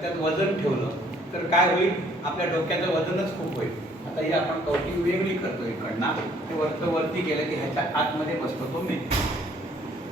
त्यात वजन ठेवलं तर काय होईल? आपल्या डोक्याचं वजनच खूप होईल. आता ही आपण कवटी वेगळी करतो इकडनं. ते वरचं वरती केलं की ह्याच्या आतमध्ये बसतो तो मेंदू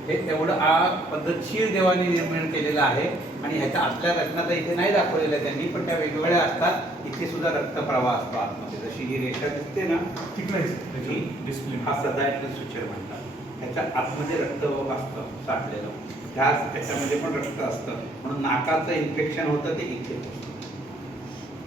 हे तेवढं आ पद्धतशीर देवाने निर्माण केलेलं आहे आणि ह्याच्या आतल्या रचना तर इथे नाही दाखवलेल्या त्यांनी पण त्या वेगवेगळ्या असतात. इथे सुद्धा रक्तप्रवाह असतो आतमध्ये. जशी ही रेषा दिसते ना ही डिस्प्ले हा सदायटल सुचर म्हणतात. त्याच्या आतमध्ये रक्त असतं साठलेलं त्या त्याच्यामध्ये पण रक्त असतं. म्हणून नाकाचं इन्फेक्शन होतं ते इथे.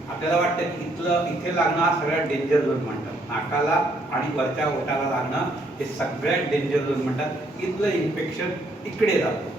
आपल्याला वाटतं की इथलं इथे लागणं हा सगळ्यात डेंजर झोन म्हणतात. नाकाला आणि वरच्या ओठाला लागणं हे सगळ्यात डेंजर झोन म्हणतात. इथलं इन्फेक्शन इकडे जातं.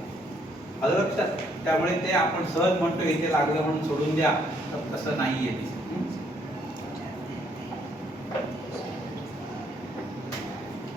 आलं लक्षात? त्यामुळे ते आपण सहज म्हणतो इथे लागलं म्हणून सोडून द्या. तर तसं नाही आहे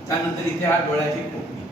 त्यानंतर इथे हा डोळ्याची टोपणी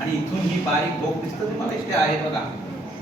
आणि इथून ही बारीक भोक दिसतं तुम्हाला इथे आहे बघा.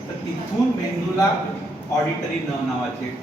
तर तिथून मेंदूला ऑडिटरी नव नावाचे